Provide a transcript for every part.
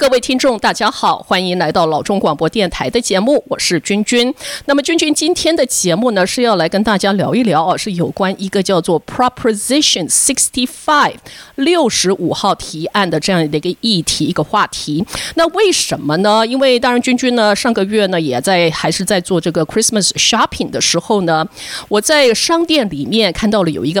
各位听众，大家好，欢迎来到老中广播电台的节目，我是君君。那么君君今天的节目呢，是要来跟大家聊一聊哦，是有关一个叫做 Proposition Sixty Five 六十五号提案的这样的一个议题一个话题。那为什么呢？因为当然君君呢上个月呢也在还是在做这个 Christmas shopping 的时候呢，我在商店里面看到了有一个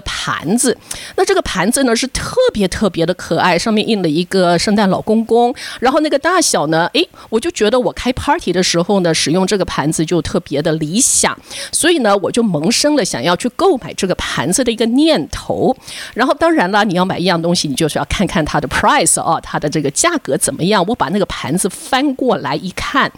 盘子，那这个盘子呢是特别特别的可爱，上面印了一个圣诞老公公，然然后那个大小呢？诶，我就觉得我开 party 的时候呢，使用这个盘子就特别的理想，所以呢，我就萌生了想要去购买这个盘子的一个念头。然后当然了，你要买一样东西，你就是要看看它的 price 哦，它的这个价格怎么样。我把那个盘子翻过来一看，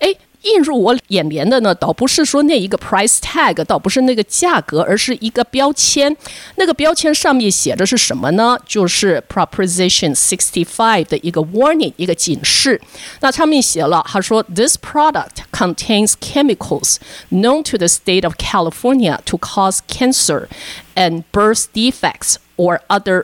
诶。映入我眼帘的呢，倒不是说那一个 price tag，倒不是那个价格，而是一个标签。那个标签上面写的是什么呢？就是 Proposition Sixty Five 的一个 warning，一个警示。那上面写了，他说：“This product contains chemicals known to the state of California to cause cancer and birth defects or other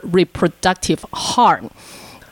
reproductive harm。”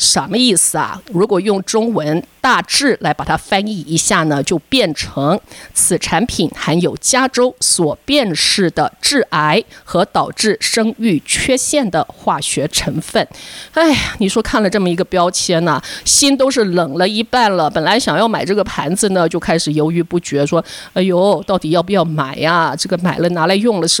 什么意思啊？如果用中文大致来把它翻译一下呢，就变成此产品含有加州所辨识的致癌和导致生育缺陷的化学成分。哎呀，你说看了这么一个标签呢，心都是冷了一半了。本来想要买这个盘子呢，就开始犹豫不决，说：“哎呦，到底要不要买呀？这个买了拿来用了，是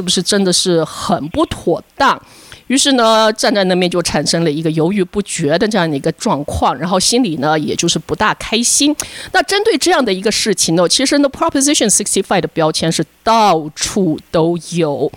不是真的是很不妥当？”于是呢，站在那边就产生了一个犹豫不决的这样的一个状况，然后心里呢也就是不大开心。那针对这样的一个事情呢，其实呢，Proposition Sixty Five 的标签是到处都有，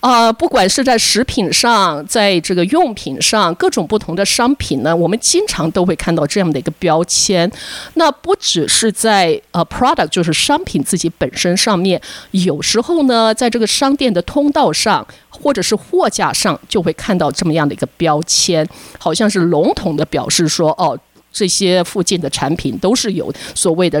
啊，不管是在食品上，在这个用品上，各种不同的商品呢，我们经常都会看到这样的一个标签。那不只是在呃 product，就是商品自己本身上面，有时候呢，在这个商店的通道上。或者是货架上就会看到这么样的一个标签，好像是笼统的表示说，哦，这些附近的产品都是有所谓的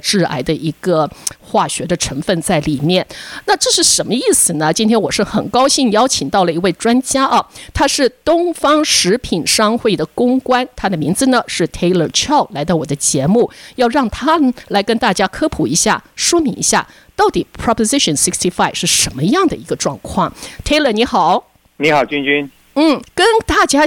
致癌的一个化学的成分在里面。那这是什么意思呢？今天我是很高兴邀请到了一位专家啊，他是东方食品商会的公关，他的名字呢是 Taylor Chow，来到我的节目，要让他来跟大家科普一下，说明一下。到底 Proposition Sixty Five 是什么样的一个状况？Taylor 你好，你好君君，嗯，跟大家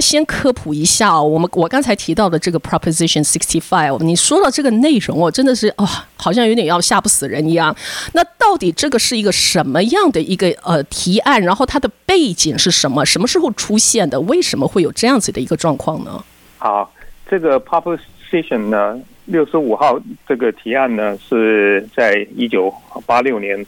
先科普一下哦。我们我刚才提到的这个 Proposition Sixty Five，你说到这个内容哦，真的是哦，好像有点要吓不死人一样。那到底这个是一个什么样的一个呃提案？然后它的背景是什么？什么时候出现的？为什么会有这样子的一个状况呢？好，这个 Proposition 呢？六十五号这个提案呢，是在一九八六年，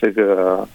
这个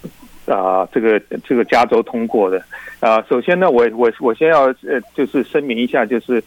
啊，这个这个加州通过的啊。首先呢，我我我先要呃，就是声明一下，就是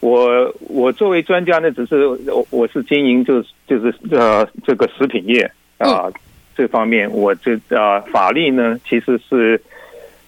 我我作为专家呢，只是我我是经营就是就是呃这个食品业啊这方面，我这啊法律呢其实是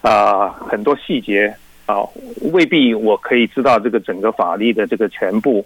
啊很多细节啊未必我可以知道这个整个法律的这个全部。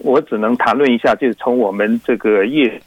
我只能谈论一下，就是从我们这个业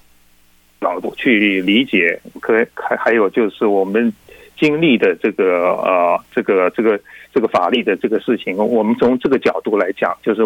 角度去理解，可还还有就是我们经历的这个呃这个这个这个法律的这个事情，我们从这个角度来讲，就是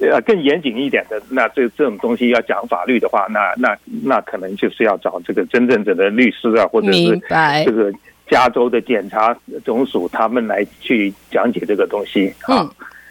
呃更严谨一点的，那这这种东西要讲法律的话，那那那可能就是要找这个真正的律师啊，或者是这个加州的检察总署他们来去讲解这个东西。啊。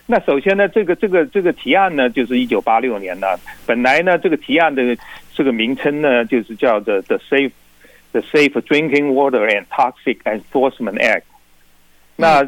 那首先呢，这个这个这个提案呢，就是一九八六年呢，本来呢，这个提案的这个名称呢，就是叫做 The Safe The Safe Drinking Water and Toxic Enforcement Act。那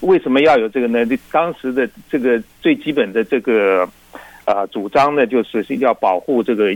为什么要有这个呢？当时的这个最基本的这个啊主张呢，就是要保护这个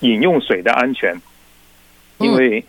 饮用水的安全，因为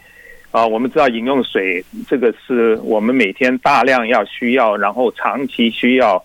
啊，我们知道饮用水这个是我们每天大量要需要，然后长期需要。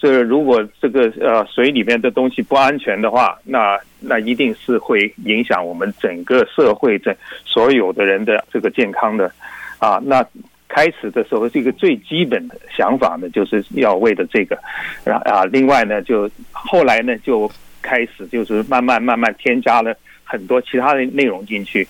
这如果这个呃水里面的东西不安全的话，那那一定是会影响我们整个社会的所有的人的这个健康的，啊，那开始的时候这个最基本的想法呢，就是要为了这个，然啊，另外呢，就后来呢就开始就是慢慢慢慢添加了很多其他的内容进去，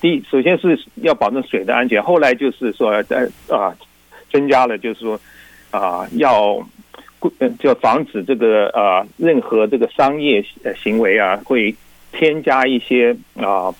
第首先是要保证水的安全，后来就是说呃啊增加了就是说啊要。就防止这个呃任何这个商业行为啊，会添加一些啊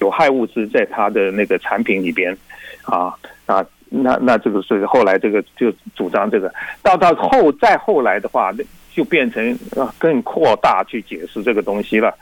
有害物质在它的那个产品里边啊啊，那那这个是后来这个就主张这个，到到后再后来的话，就变成啊更扩大去解释这个东西了，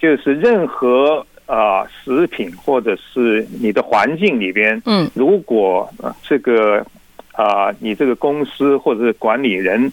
就是任何啊食品或者是你的环境里边，嗯，如果这个啊你这个公司或者是管理人。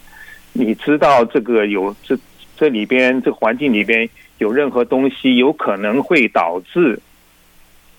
你知道这个有这这里边这个环境里边有任何东西有可能会导致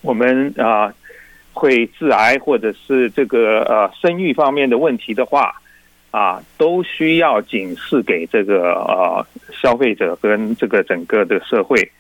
我们啊会致癌或者是这个呃生育方面的问题的话啊，都需要警示给这个呃消费者跟这个整个的社会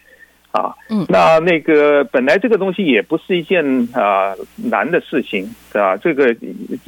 啊。嗯，那那个本来这个东西也不是一件啊难的事情啊，这个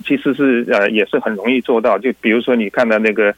其实是呃也是很容易做到。就比如说你看到那个。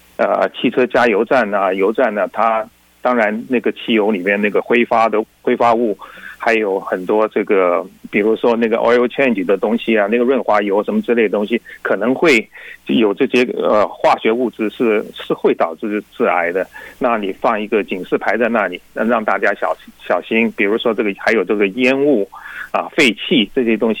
呃，汽车加油站啊，油站呢，它当然那个汽油里面那个挥发的挥发物，还有很多这个，比如说那个 oil change 的东西啊，那个润滑油什么之类的东西，可能会有这些呃化学物质是是会导致致癌的。那你放一个警示牌在那里，让大家小小心。比如说这个还有这个烟雾啊、废气这些东西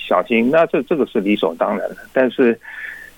小心。那这这个是理所当然的。但是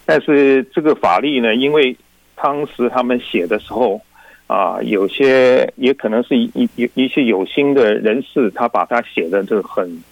但是这个法律呢，因为当时他们写的时候，啊，有些也可能是一一一些有心的人士，他把他写的这个很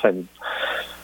很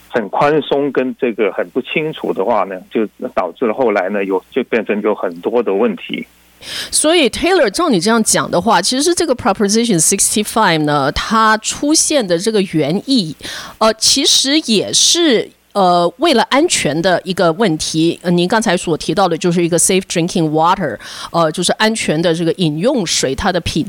很宽松，跟这个很不清楚的话呢，就导致了后来呢有就变成有很多的问题。所以 Taylor，照你这样讲的话，其实这个 Proposition Sixty Five 呢，它出现的这个原意，呃，其实也是。呃，为了安全的一个问题，呃，您刚才所提到的就是一个 safe drinking water，呃，就是安全的这个饮用水，它的品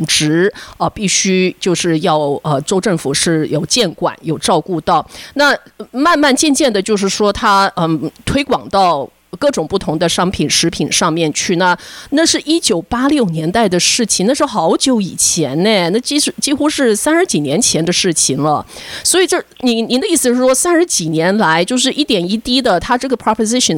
质啊，必须就是要呃，州政府是有监管、有照顾到。那慢慢渐渐的，就是说它嗯，推广到。各种不同的商品、食品上面去，那那是一九八六年代的事情，那是好久以前呢，那几十几乎是三十几年前的事情了。所以这，您您的意思是说，三十几年来，就是一点一滴的，它这个 Proposition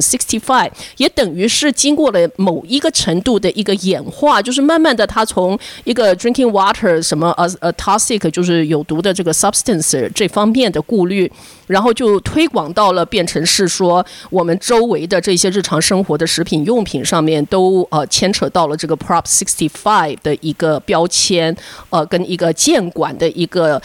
Sixty Five 也等于是经过了某一个程度的一个演化，就是慢慢的，它从一个 Drinking Water 什么呃呃 Toxic 就是有毒的这个 Substance 这方面的顾虑。然后就推广到了变成是说，我们周围的这些些日常生活的食品用品上面都呃牵扯到了这个 Prop Sixty Five 的一个标签，呃，跟一个监管的一个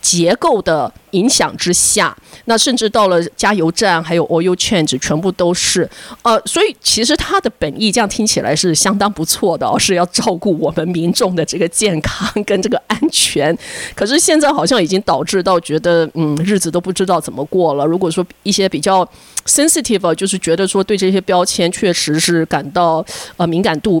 结构的影响之下，那甚至到了加油站还有 Oil Change 全部都是，呃，所以其实它的本意这样听起来是相当不错的哦，是要照顾我们民众的这个健康跟这个安全。可是现在好像已经导致到觉得，嗯，日子都不知道怎么。过了，如果说一些比较 sensitive，就是觉得说对这些标签确实是感到呃敏感度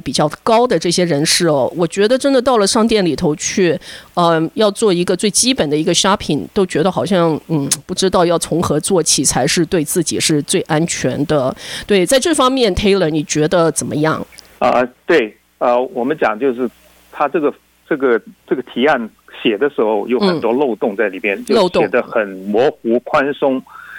比较高的这些人士哦，我觉得真的到了商店里头去，呃，要做一个最基本的一个 shopping，都觉得好像嗯，不知道要从何做起才是对自己是最安全的。对，在这方面，Taylor，你觉得怎么样？啊，对，呃，我们讲就是他这个这个这个提案。写的时候有很多漏洞在里边，就写的很模糊宽松，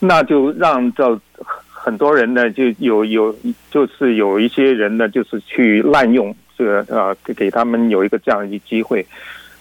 那就让这很多人呢就有有就是有一些人呢就是去滥用这个呃给给他们有一个这样一机会，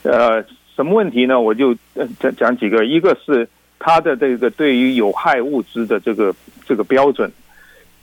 呃什么问题呢？我就讲讲几个，一个是他的这个对于有害物质的这个这个标准，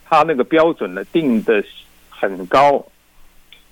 他那个标准呢定的很高，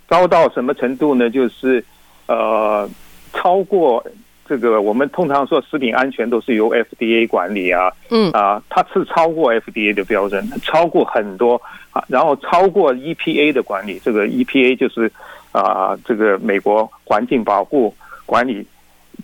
高到什么程度呢？就是呃。超过这个，我们通常说食品安全都是由 FDA 管理啊，嗯啊，它是超过 FDA 的标准，超过很多啊，然后超过 EPA 的管理，这个 EPA 就是啊，这个美国环境保护管理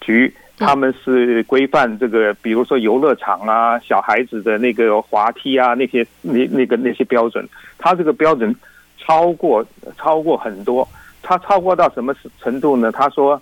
局，他们是规范这个，比如说游乐场啊，小孩子的那个滑梯啊，那些那那个那些标准，它这个标准超过超过很多，它超过到什么程度呢？他说。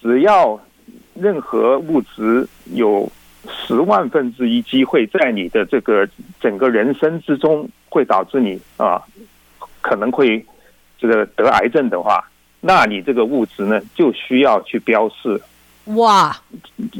只要任何物质有十万分之一机会在你的这个整个人生之中会导致你啊可能会这个得癌症的话，那你这个物质呢就需要去标示哇，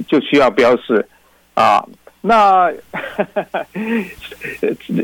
就需要标示啊。那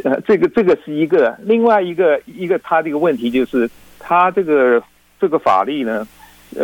呃，这个这个是一个，另外一个一个他这个问题就是，他这个这个法律呢，呃，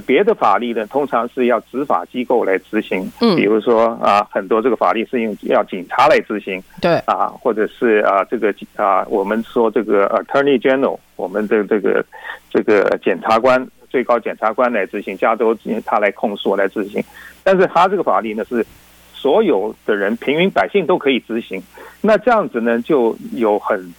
别的法律呢，通常是要执法机构来执行，嗯，比如说啊，很多这个法律是用要警察来执行，对，啊，或者是啊，这个啊，我们说这个 Attorney General，我们的这个这个检察官，最高检察官来执行，加州他来控诉来执行，但是他这个法律呢是。所有的人，平民百姓都可以执行，那这样子呢，就有很，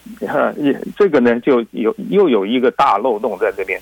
这个呢，就有又有一个大漏洞在这边，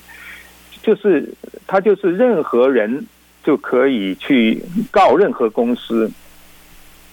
就是他就是任何人就可以去告任何公司，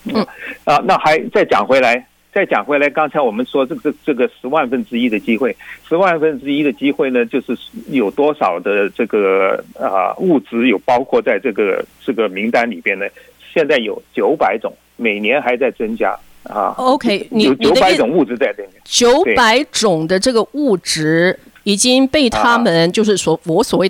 嗯啊，那还再讲回来，再讲回来，刚才我们说这个这个十万分之一的机会，十万分之一的机会呢，就是有多少的这个啊物质有包括在这个这个名单里边呢？现在有九百种，每年还在增加啊。OK，有九百种物质在里面。九百种的这个物质已经被他们，就是所我所谓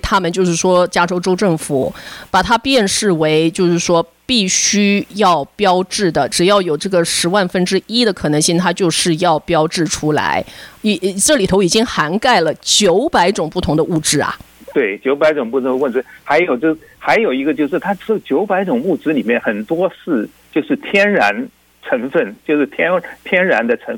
他们，就是说加州州政府把它辨识为，就是说必须要标志的，只要有这个十万分之一的可能性，它就是要标志出来。已这里头已经涵盖了九百种不同的物质啊。对，九百种不同的物质，还有就还有一个就是，它这九百种物质里面很多是就是天然成分，就是天天然的成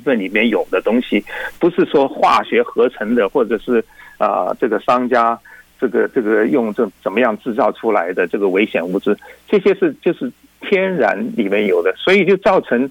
分里面有的东西，不是说化学合成的，或者是啊这个商家这个这个用这怎么样制造出来的这个危险物质，这些是就是天然里面有的，所以就造成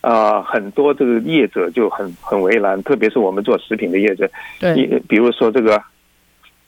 啊很多这个业者就很很为难，特别是我们做食品的业者，对，比如说这个。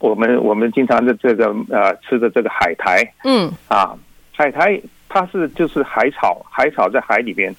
我们我们经常的这个呃吃的这个海苔，嗯。啊，海苔它是就是海草，海草在海里边，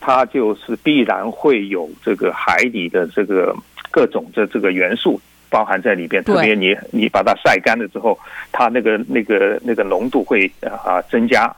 它就是必然会有这个海底的这个各种的这个元素包含在里边。特别你你把它晒干了之后，它那个那个那个浓度会啊增加。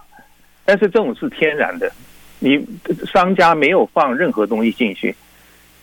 但是这种是天然的，你商家没有放任何东西进去，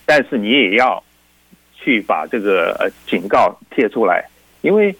但是你也要去把这个呃警告贴出来。因为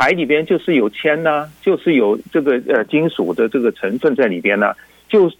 海里边就是有铅呢，就是有这个呃金属的这个成分在里边呢。就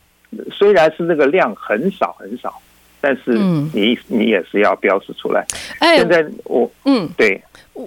虽然是那个量很少很少，但是你你也是要标示出来。哎，现在我嗯对。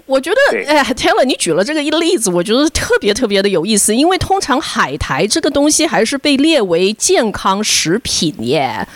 我觉得，哎，Taylor，你举了这个一例子，我觉得特别特别的有意思，因为通常海苔这个东西还是被列为健康食品耶，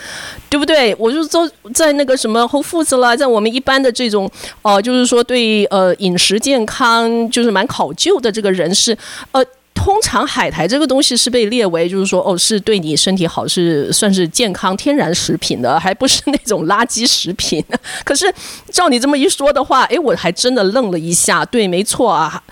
对不对？我就说在那个什么 Whole Foods 啦，在我们一般的这种，呃，就是说对呃饮食健康就是蛮考究的这个人士，呃。通常海苔这个东西是被列为，就是说，哦，是对你身体好，是算是健康天然食品的，还不是那种垃圾食品。可是照你这么一说的话，哎，我还真的愣了一下。对，没错啊，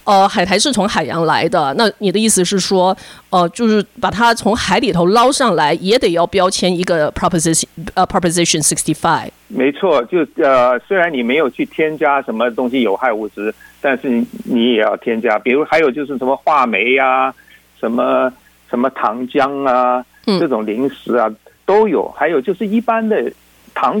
呃，海苔是从海洋来的。那你的意思是说，呃，就是把它从海里头捞上来，也得要标签一个 proposition，呃，proposition sixty five。没错，就呃，虽然你没有去添加什么东西有害物质。但是你也要添加，比如还有就是什么话梅呀，什么什么糖浆啊，这种零食啊都有。还有就是一般的糖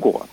果，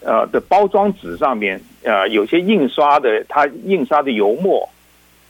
呃的包装纸上面，呃有些印刷的，它印刷的油墨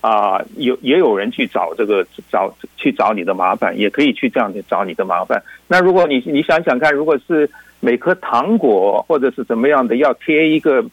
啊，有也有人去找这个找去找你的麻烦，也可以去这样子找你的麻烦。那如果你你想想看，如果是每颗糖果或者是怎么样的，要贴一个。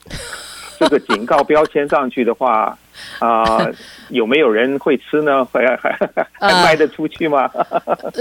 这个警告标签上去的话，啊，有没有人会吃呢？还还还卖得出去吗？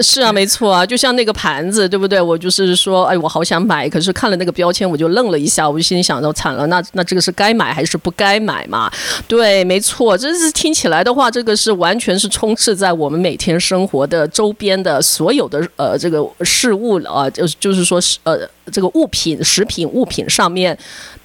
是啊，没错啊，就像那个盘子，对不对？我就是说，哎，我好想买，可是看了那个标签，我就愣了一下，我就心里想，着惨了，那那这个是该买还是不该买嘛？对，没错，这是听起来的话，这个是完全是充斥在我们每天生活的周边的所有的呃这个事物啊，就是就是说是呃这个物品、食品、物品上面。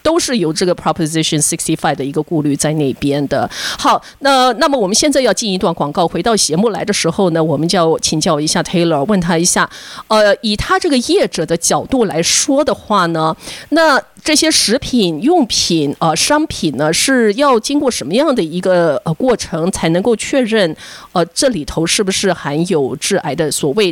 都是有这个 proposition sixty five 的一个顾虑在那边的。好，那那么我们现在要进一段广告，回到节目来的时候呢，我们就要请教一下 Taylor，问他一下，呃，以他这个业者的角度来说的话呢，那。这些食品用品呃商品呢，是要经过什么样的一个呃过程才能够确认呃这里头是不是含有致癌的所谓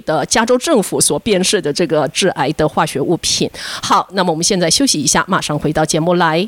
的加州政府所辨识的这个致癌的化学物品？好，那么我们现在休息一下，马上回到节目来。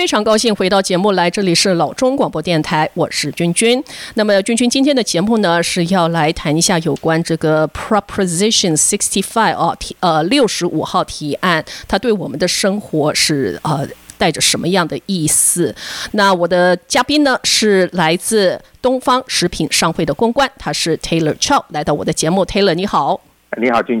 非常高兴回到节目来，这里是老中广播电台，我是君君。那么君君今天的节目呢是要来谈一下有关这个 Proposition Sixty Five 哦提呃六十五号提案，它对我们的生活是呃带着什么样的意思？那我的嘉宾呢是来自东方食品商会的公关，他是 Taylor Chow 来到我的节目，Taylor 你好，你好君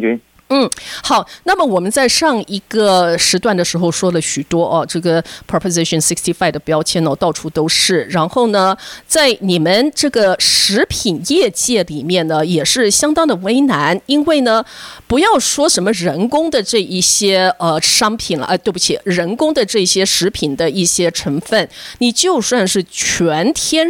君。嗯，好。那么我们在上一个时段的时候说了许多哦，这个 Proposition Sixty Five 的标签哦，到处都是。然后呢，在你们这个食品业界里面呢，也是相当的为难，因为呢，不要说什么人工的这一些呃商品了，哎，对不起，人工的这些食品的一些成分，你就算是全天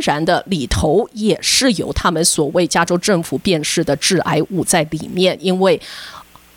然的，里头也是有他们所谓加州政府辨识的致癌物在里面，因为。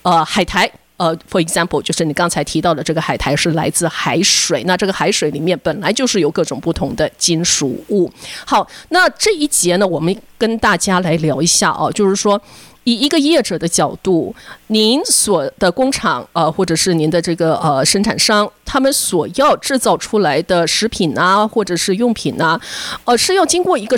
呃，海苔，呃，for example，就是你刚才提到的这个海苔是来自海水，那这个海水里面本来就是有各种不同的金属物。好，那这一节呢，我们跟大家来聊一下哦，就是说。以一个业者的角度，您所的工厂呃，或者是您的这个呃生产商，他们所要制造出来的食品啊，或者是用品啊，呃，是要经过一个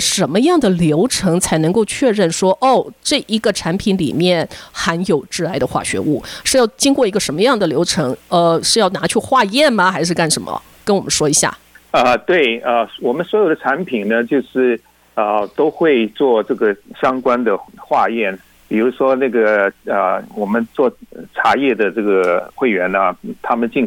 什么样的流程才能够确认说，哦，这一个产品里面含有致癌的化学物？是要经过一个什么样的流程？呃，是要拿去化验吗？还是干什么？跟我们说一下。啊，对，呃，我们所有的产品呢，就是啊，都会做这个相关的化验。比如说那个呃，我们做茶叶的这个会员呢，他们进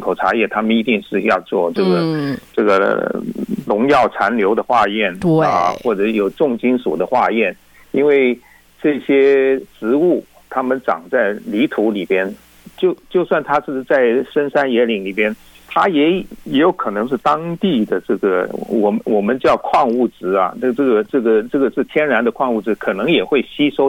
口茶叶，他们一定是要做这个这个农药残留的化验，啊，或者有重金属的化验，因为这些植物它们长在泥土里边，就就算它是在深山野岭里边。它也也有可能是当地的这个，我们我们叫矿物质啊，这这个这个这个是天然的矿物质，可能也会吸收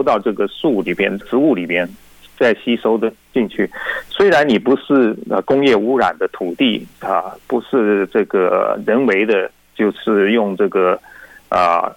到这个树里边、植物里边，再吸收的进去。虽然你不是呃工业污染的土地啊，不是这个人为的，就是用这个啊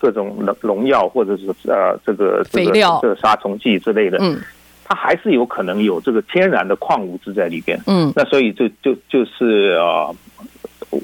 各种农农药或者是呃这个这个、这个杀虫剂之类的。嗯。它还是有可能有这个天然的矿物质在里边，嗯，那所以就就就是呃，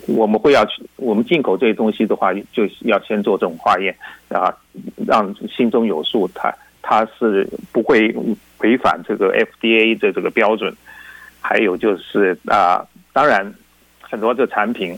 我们会要去我们进口这些东西的话，就要先做这种化验啊，让心中有数，它它是不会违反这个 FDA 的这个标准。还有就是啊，当然很多这产品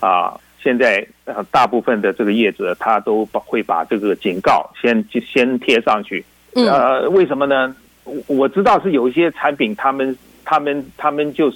啊，现在呃大部分的这个业者他都把会把这个警告先先贴上去，呃，为什么呢？我我知道是有一些产品，他们他们他们就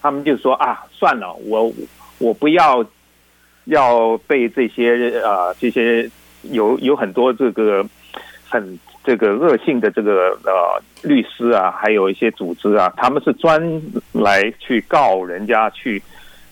他们就说啊，算了，我我不要要被这些啊这些有有很多这个很这个恶性的这个呃律师啊，还有一些组织啊，他们是专来去告人家去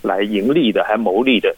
来盈利的，还牟利的。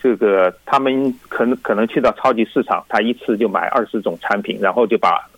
这个他们可能可能去到超级市场，他一次就买二十种产品，然后就把。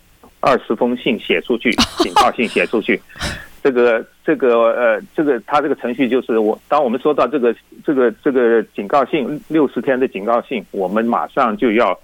二十封信写出去，警告信写出去，这个这个呃，这个他这个程序就是我，当我们收到这个这个这个警告信，六十天的警告信，我们马上就要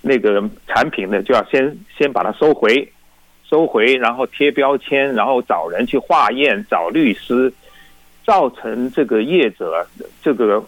那个产品呢，就要先先把它收回，收回，然后贴标签，然后找人去化验，找律师，造成这个业者这个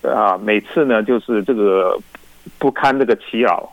啊，每次呢就是这个不堪这个其扰。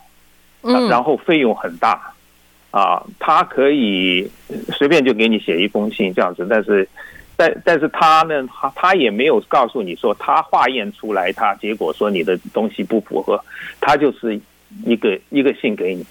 然后费用很大，啊，他可以随便就给你写一封信这样子，但是，但但是他呢，他他也没有告诉你说他化验出来，他结果说你的东西不符合，他就是一个一个信给你，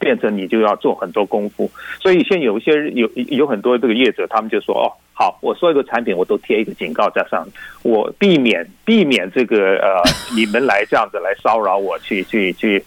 变成你就要做很多功夫。所以现在有一些有有很多这个业者，他们就说哦，好，我所有的产品我都贴一个警告在上面，我避免避免这个呃你们来这样子来骚扰我，去去去。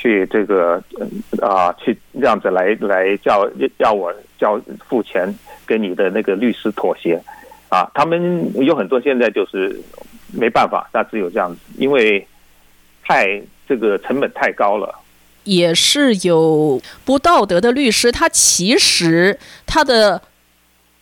去这个啊，去这样子来来叫要我交付钱给你的那个律师妥协啊，他们有很多现在就是没办法，那只有这样子，因为太这个成本太高了。也是有不道德的律师，他其实他的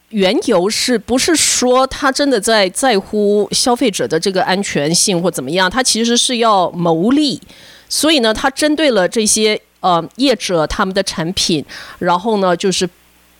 缘由是不是说他真的在在乎消费者的这个安全性或怎么样？他其实是要牟利。所以呢，他针对了这些呃业者他们的产品，然后呢，就是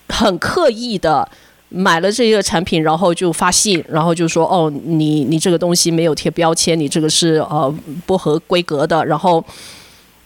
很刻意的买了这个产品，然后就发信，然后就说哦，你你这个东西没有贴标签，你这个是呃不合规格的，然后。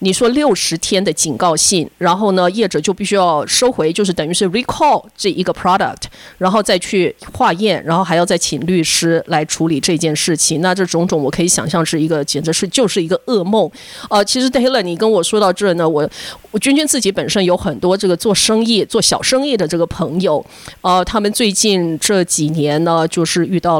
你说六十天的警告信，然后呢，业者就必须要收回，就是等于是 recall 这一个 product，然后再去化验，然后还要再请律师来处理这件事情。那这种种，我可以想象是一个，简直是就是一个噩梦。呃，其实 Taylor，你跟我说到这呢，我我君君自己本身有很多这个做生意、做小生意的这个朋友，呃，他们最近这几年呢，就是遇到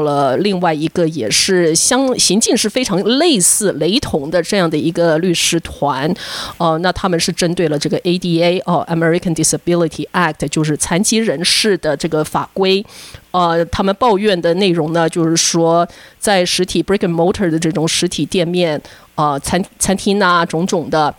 了另外一个也是相行径是非常类似、雷同的这样的一个律师团。哦，那他们是针对了这个 ADA 哦，American Disability Act，就是残疾人士的这个法规。呃，他们抱怨的内容呢，就是说在实体 brick and mortar 的这种实体店面，啊，餐餐厅啊，种种的，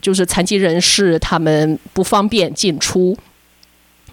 就是残疾人士他们不方便进出。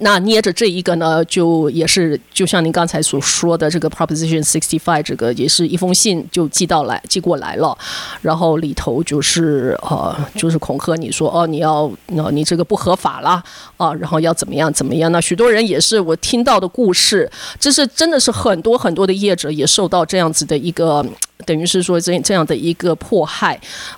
那捏着这一个呢，就也是就像您刚才所说的这个 Proposition Sixty Five 这个也是一封信就寄到来寄过来了，然后里头就是呃就是恐吓你说哦你要那你这个不合法啦啊，然后要怎么样怎么样？那许多人也是我听到的故事，这是真的是很多很多的业者也受到这样子的一个。等于是说这这样的一个迫害，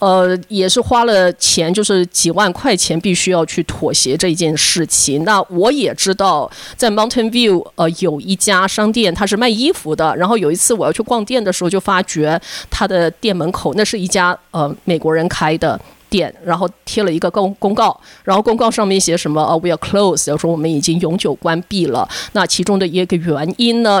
呃，也是花了钱，就是几万块钱，必须要去妥协这一件事情。那我也知道，在 Mountain View，呃，有一家商店，它是卖衣服的。然后有一次我要去逛店的时候，就发觉他的店门口那是一家呃美国人开的。店，然后贴了一个公公告，然后公告上面写什么？哦，we are closed，说我们已经永久关闭了。那其中的一个原因呢，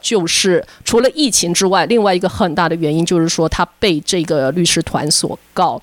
就是除了疫情之外，另外一个很大的原因就是说他被这个律师团所告，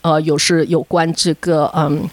呃，有是有关这个嗯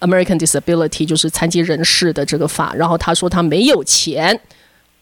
，American Disability，就是残疾人士的这个法。然后他说他没有钱。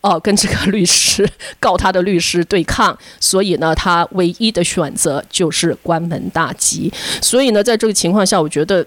哦，跟这个律师告他的律师对抗，所以呢，他唯一的选择就是关门大吉。所以呢，在这个情况下，我觉得，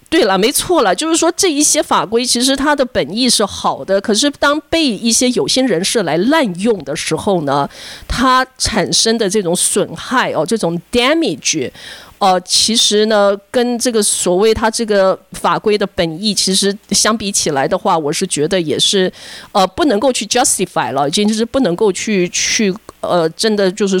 对了，没错了，就是说这一些法规其实它的本意是好的，可是当被一些有心人士来滥用的时候呢，它产生的这种损害哦，这种 damage。呃，其实呢，跟这个所谓它这个法规的本意，其实相比起来的话，我是觉得也是，呃，不能够去 justify 了，已经就是不能够去去。呃，真的就是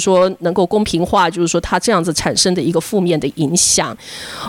说能够公平化，就是说它这样子产生的一个负面的影响。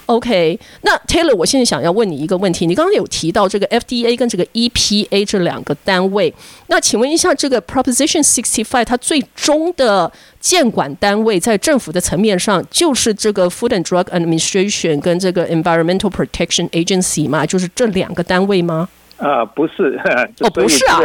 OK，那 Taylor，我现在想要问你一个问题，你刚刚有提到这个 FDA 跟这个 EPA 这两个单位，那请问一下，这个 Proposition Sixty Five 它最终的监管单位在政府的层面上就是这个 Food and Drug Administration 跟这个 Environmental Protection Agency 嘛？就是这两个单位吗？啊，不是，哦，不是啊，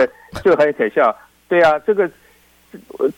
就很可笑。对啊，这个。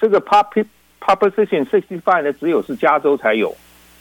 这个 pop proposition sixty five 呢，只有是加州才有，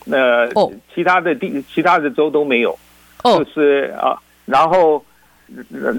那其他的地其他的州都没有，就是啊，然后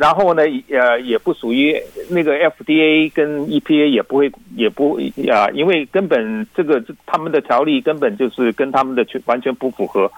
然后呢，呃，也不属于那个 FDA 跟 EPA 也不会也不啊，因为根本这个他们的条例根本就是跟他们的全完全不符合，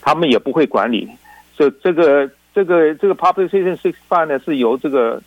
他们也不会管理，所以这个这个这个 proposition sixty five 呢，是由这个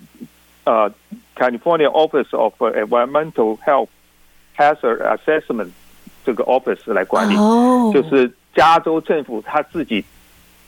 呃。California Office of Environmental Health Hazard Assessment 这个 office 来管理，就是加州政府他自己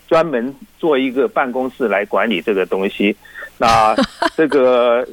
专门做一个办公室来管理这个东西。那这个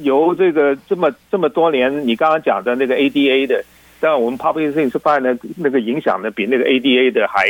由这个这么这么多年，你刚刚讲的那个 ADA 的，但我们 Public 发现呢，那个影响呢比那个 ADA 的还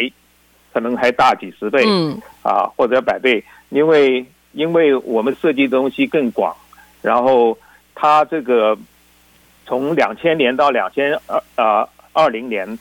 可能还大几十倍，嗯啊或者百倍，因为因为我们设计的东西更广。然后，它这个从两千年到两千二啊二零年，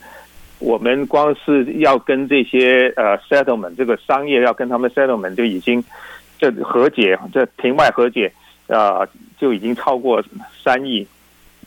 我们光是要跟这些呃 settlement 这个商业要跟他们 settlement 就已经这和解这庭外和解啊就已经超过三亿，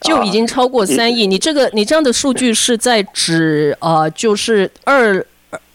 就已经超过三亿。你这个你这样的数据是在指呃就是二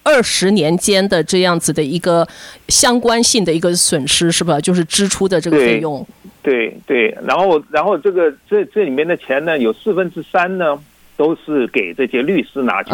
二十年间的这样子的一个相关性的一个损失是吧？就是支出的这个费用。对对，然后然后这个这这里面的钱呢，有四分之三呢都是给这些律师拿去，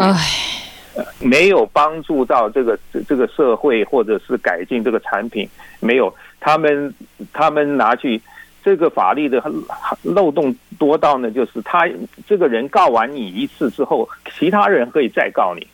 没有帮助到这个这个社会或者是改进这个产品，没有。他们他们拿去这个法律的漏洞多到呢，就是他这个人告完你一次之后，其他人可以再告你。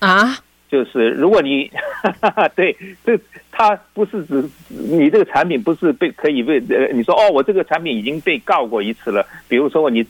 啊。就是如果你 对这他不是指你这个产品不是被可以被呃你说哦我这个产品已经被告过一次了，比如说你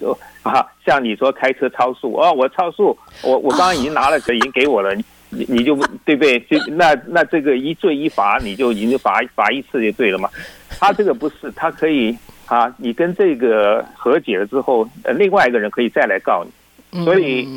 啊像你说开车超速哦我超速我我刚刚已经拿了车已经给我了你你就对不对就那那这个一罪一罚你就已经罚罚一次就对了嘛？他这个不是他可以啊你跟这个和解了之后，呃另外一个人可以再来告你，所以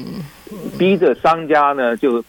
逼着商家呢就。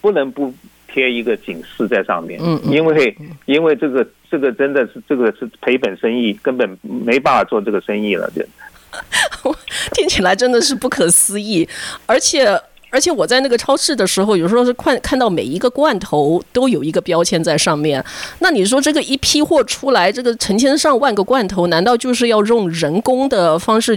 不能不贴一个警示在上面，嗯，因为因为这个这个真的是这个是赔本生意，根本没办法做这个生意了，就 听起来真的是不可思议。而且而且我在那个超市的时候，有时候是看看到每一个罐头都有一个标签在上面。那你说这个一批货出来，这个成千上万个罐头，难道就是要用人工的方式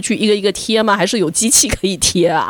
去一个一个贴吗？还是有机器可以贴啊？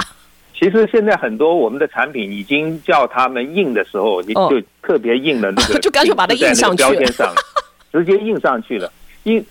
其实现在很多我们的产品已经叫他们印的时候，你就特别印了那个，就干脆把它印上去，标签上，直接印上去了。印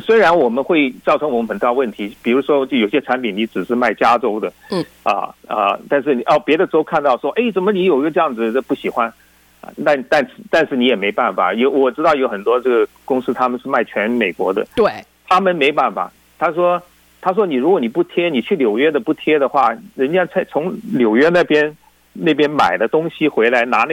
虽然我们会造成我们很大问题，比如说就有些产品你只是卖加州的，嗯啊啊，但是你哦别的州看到说，哎，怎么你有一个这样子的不喜欢啊？但但但是你也没办法，有我知道有很多这个公司他们是卖全美国的，对，他们没办法，他说。他说：“你如果你不贴，你去纽约的不贴的话，人家才从纽约那边那边买的东西回来，拿那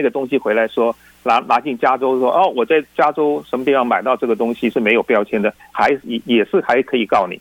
个东西回来说拿拿进加州说哦，我在加州什么地方买到这个东西是没有标签的，还也也是还可以告你。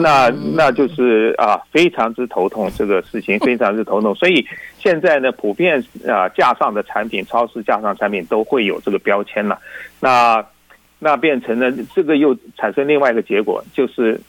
那那就是啊，非常之头痛这个事情，非常之头痛。所以现在呢，普遍啊架上的产品，超市架上产品都会有这个标签了。那那变成了这个又产生另外一个结果，就是。”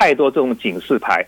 太多这种警示牌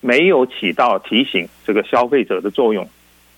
没有起到提醒这个消费者的作用，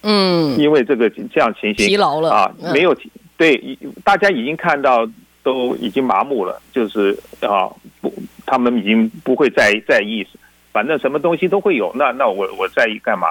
嗯，因为这个这样情形疲劳了。啊，没有对，大家已经看到都已经麻木了，就是啊不，他们已经不会在在意，反正什么东西都会有，那那我我在意干嘛？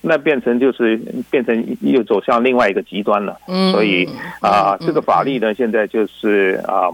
那变成就是变成又走向另外一个极端了，嗯，所以啊，这个法律呢，现在就是啊，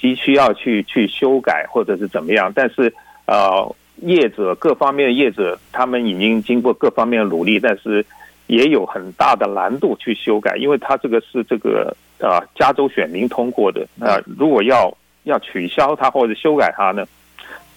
急需要去去修改或者是怎么样，但是。呃，业者各方面的业者，他们已经经过各方面的努力，但是也有很大的难度去修改，因为他这个是这个呃加州选民通过的，那如果要要取消它或者修改它呢，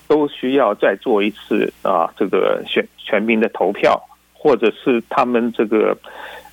都需要再做一次啊这个选全民的投票，或者是他们这个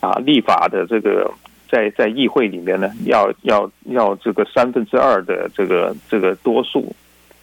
啊立法的这个在在议会里面呢，要要要这个三分之二的这个这个多数。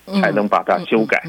才能把它修改，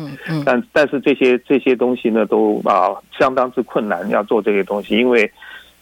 但但是这些这些东西呢，都啊相当之困难，要做这些东西，因为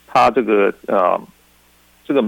它这个呃这个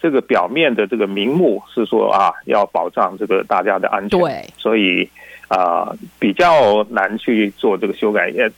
这个表面的这个名目是说啊要保障这个大家的安全，对，所以啊比较难去做这个修改，也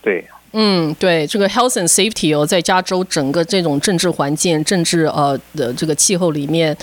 对。嗯，对这个 health and safety 哦，在加州整个这种政治环境、政治呃的这个气候里面，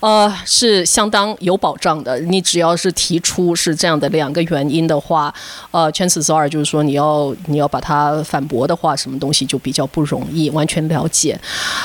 呃是相当有保障的。你只要是提出是这样的两个原因的话，呃，chances are 就是说你要你要把它反驳的话，什么东西就比较不容易完全了解。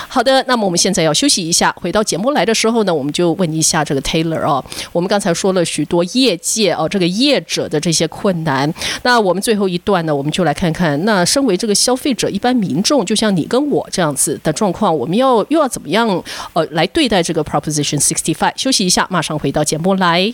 好的，那么我们现在要休息一下，回到节目来的时候呢，我们就问一下这个 Taylor 啊，我们刚才说了许多业界哦，这个业者的这些困难，那我们最后一段呢，我们就来看看那。身为这个消费者，一般民众，就像你跟我这样子的状况，我们要又要怎么样呃来对待这个 Proposition Sixty Five？休息一下，马上回到节目来。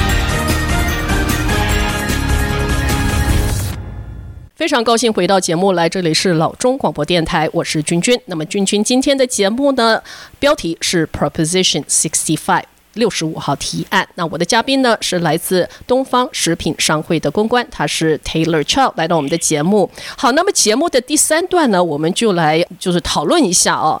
非常高兴回到节目来，这里是老中广播电台，我是君君。那么君君今天的节目呢，标题是 Proposition Sixty Five。六十五号提案。那我的嘉宾呢是来自东方食品商会的公关，他是 Taylor Chow 来到我们的节目。好，那么节目的第三段呢，我们就来就是讨论一下哦。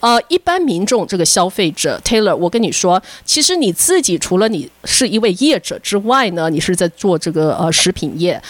呃，一般民众这个消费者 Taylor，我跟你说，其实你自己除了你是一位业者之外呢，你是在做这个呃食品业。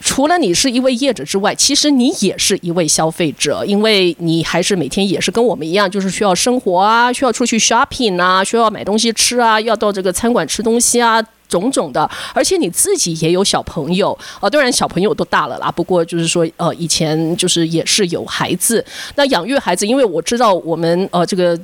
除了你是一位业者之外，其实你也是一位消费者，因为你还是每天也是跟我们一样，就是需要生活啊，需要出去 shopping 啊，需要买东西吃啊，要到这个餐馆吃东西啊，种种的，而且你自己也有小朋友啊，当然小朋友都大了啦。不过就是说，呃，以前就是也是有孩子。那养育孩子，因为我知道我们呃这个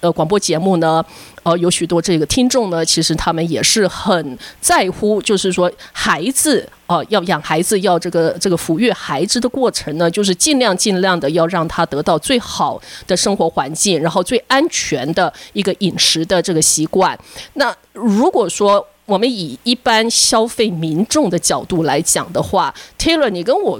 呃广播节目呢，呃有许多这个听众呢，其实他们也是很在乎，就是说孩子啊，要养孩子，要这个这个抚育孩子的过程呢，就是尽量尽量的要让他得到最好的生活环境，然后最安全的一个饮食的这个习惯。那如果说，我们以一般消费民众的角度来讲的话，Taylor，你跟我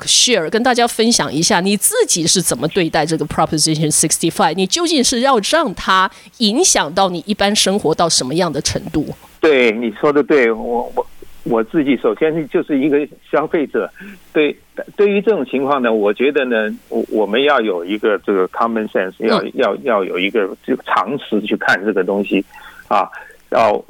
share，跟大家分享一下你自己是怎么对待这个 Proposition Sixty Five？你究竟是要让它影响到你一般生活到什么样的程度？对，你说的对，我我我自己首先就是一个消费者，对，对于这种情况呢，我觉得呢，我我们要有一个这个 common sense，要要要有一个这个常识去看这个东西啊。哦，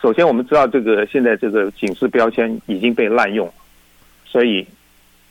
首先我们知道这个现在这个警示标签已经被滥用，所以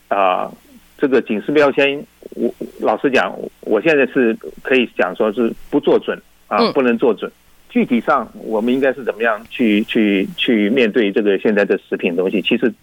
啊，这个警示标签，我老实讲，我现在是可以讲说是不做准啊，不能做准。具体上我们应该是怎么样去去去面对这个现在的食品东西？其实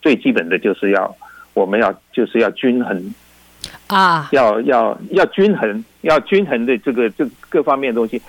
最基本的就是要我们要就是要均衡啊，要要要均衡，要均衡的这个这各方面东西。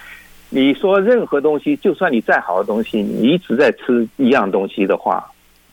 你说任何东西，就算你再好的东西，你一直在吃一样东西的话，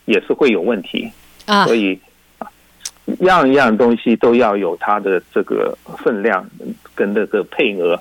也是会有问题啊。所以，样样东西都要有它的这个分量跟那个配额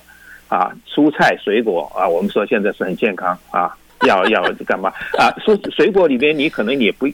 啊。蔬菜水果啊，我们说现在是很健康啊，要要干嘛啊？蔬水果里边，你可能也不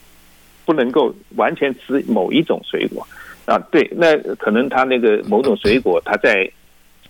不能够完全吃某一种水果啊。对，那可能它那个某种水果，它在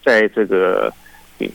在这个。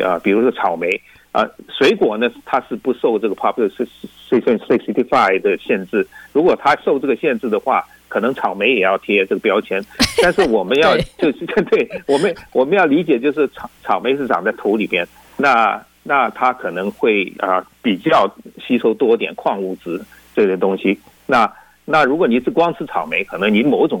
啊，比如说草莓啊，水果呢，它是不受这个 population sixty five 的限制。如果它受这个限制的话，可能草莓也要贴这个标签。但是我们要 就是 对，我们我们要理解，就是草草莓是长在土里边，那那它可能会啊比较吸收多点矿物质这些东西。那那如果你是光吃草莓，可能你某种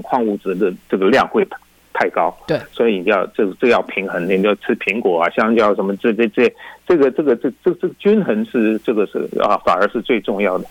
矿物质的这个量会。太高，对，所以要这这要平衡，你要吃苹果啊、香蕉什么，这这这这个这个这这这均衡是这个是啊，反而是最重要的。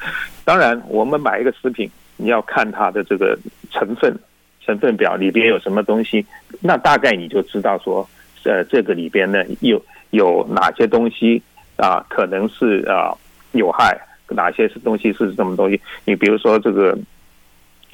当然，我们买一个食品，你要看它的这个成分成分表里边有什么东西，那大概你就知道说，呃，这个里边呢有有哪些东西啊，可能是啊有害，哪些是东西是什么东西？你比如说这个。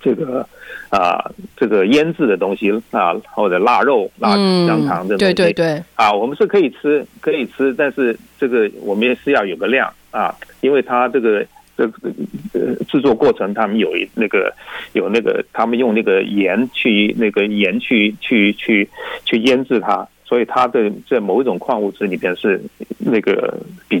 这个啊，这个腌制的东西啊，或者腊肉、腊香肠这东西，对对对，啊，我们是可以吃，可以吃，但是这个我们也是要有个量啊，因为它这个这个呃制作过程，他们有那个有那个，他们用那个盐去那个盐去去去去腌制它，所以它的在某一种矿物质里边是那个比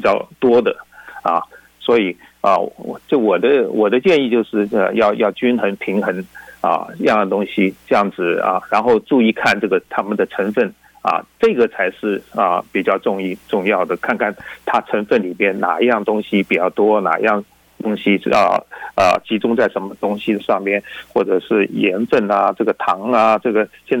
较多的啊，所以。啊，我就我的我的建议就是呃，要要均衡平衡啊，样样东西这样子啊，然后注意看这个他们的成分啊，这个才是啊比较重意重要的，看看它成分里边哪一样东西比较多，哪样东西啊啊集中在什么东西上面，或者是盐分啊，这个糖啊，这个现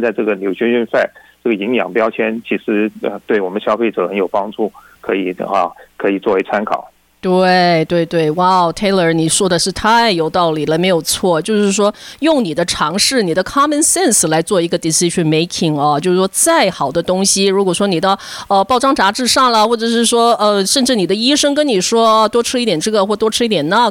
在这个纽崔元赛这个营养标签，其实呃对我们消费者很有帮助，可以的话可以作为参考。对对对，哇，Taylor，你说的是太有道理了，没有错。就是说，用你的尝试、你的 common sense 来做一个 decision making 哦。就是说，再好的东西，如果说你的呃报章杂志上了，或者是说呃，甚至你的医生跟你说多吃一点这个或多吃一点那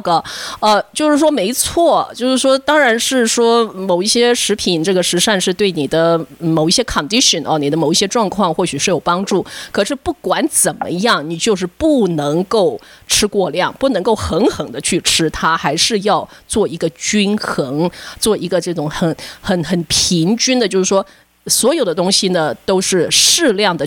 个，呃，就是说没错。就是说，当然是说某一些食品这个食膳是对你的某一些 condition 哦，你的某一些状况或许是有帮助。可是不管怎么样，你就是不能够吃。过量不能够狠狠的去吃它，还是要做一个均衡，做一个这种很很很平均的，就是说所有的东西呢都是适量的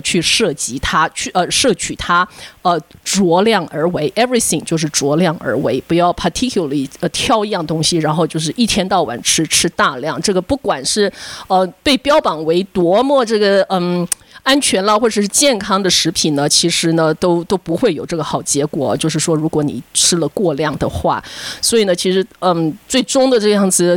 去涉及它，去呃摄取它，呃酌量而为，everything 就是酌量而为，不要 particularly 呃挑一样东西，然后就是一天到晚吃吃大量，这个不管是呃被标榜为多么这个嗯。安全了，或者是健康的食品呢，其实呢都都不会有这个好结果。就是说，如果你吃了过量的话，所以呢，其实嗯，最终的这样子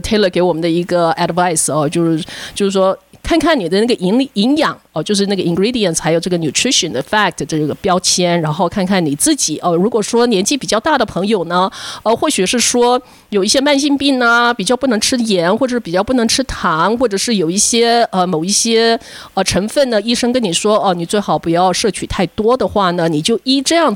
，Taylor 给我们的一个 advice 哦，就是就是说。看看你的那个营营养哦，就是那个 ingredients，还有这个 nutrition 的 fact 这个标签，然后看看你自己哦。如果说年纪比较大的朋友呢，呃，或许是说有一些慢性病啊，比较不能吃盐，或者是比较不能吃糖，或者是有一些呃某一些呃成分呢，医生跟你说哦，你最好不要摄取太多的话呢，你就依这样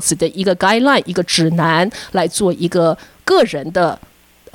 子的一个 guideline 一个指南来做一个个人的。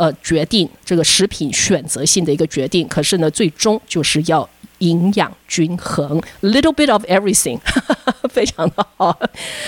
呃，决定这个食品选择性的一个决定，可是呢，最终就是要营养均衡，little bit of everything，非常的好，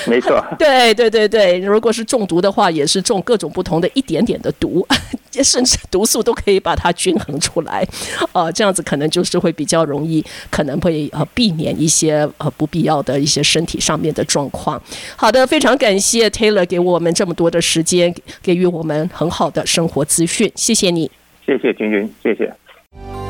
没错，对对对对，如果是中毒的话，也是中各种不同的一点点的毒。甚至毒素都可以把它均衡出来，呃，这样子可能就是会比较容易，可能会呃避免一些呃不必要的一些身体上面的状况。好的，非常感谢 Taylor 给我们这么多的时间，给予我们很好的生活资讯，谢谢你，谢谢君君，谢谢。